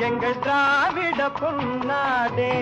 எங்கள் திராவிட பொன்னாடே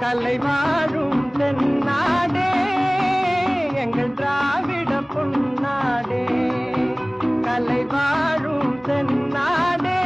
கலை வாழும் தென்னாடே. எங்கள் திராவிட பொன்னாடே கலை வாழும் தென்னாடே.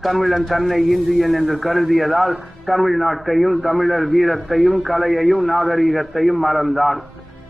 தமிழன் தன்னை இந்தியன் என்று கருதியதால் தமிழ்நாட்டையும் தமிழர் வீரத்தையும் கலையையும் நாகரீகத்தையும் மறந்தான்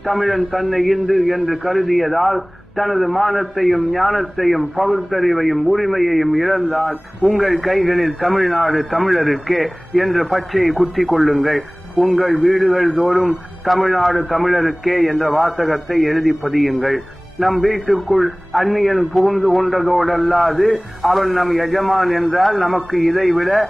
தமிழன் தன்னை இந்து என்று கருதியதால் தனது மானத்தையும் ஞானத்தையும் பகுத்தறிவையும் உரிமையையும் இழந்தால் உங்கள் கைகளில் தமிழ்நாடு தமிழருக்கே என்ற பச்சையை குத்தி கொள்ளுங்கள். உங்கள் வீடுகள் தோறும் தமிழ்நாடு தமிழருக்கே என்ற வாசகத்தை எழுதி பதியுங்கள். நம் வீட்டுக்குள் அந்நியன் புகுந்து கொண்டதோடல்லாது அவன் நம் எஜமான் என்றால் நமக்கு இதைவிட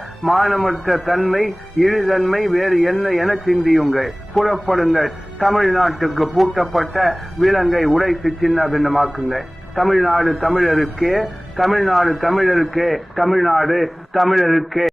மானமற்ற தன்மை இழிதன்மை வேறு என்ன என சிந்தியுங்கள். புறப்படுங்கள். தமிழ்நாட்டுக்கு பூட்டப்பட்ட விலங்கை உடைத்து சின்ன பின்னமாக்குங்கள் தமிழ்நாடு தமிழருக்கே தமிழ்நாடு தமிழருக்கே தமிழ்நாடு தமிழருக்கே.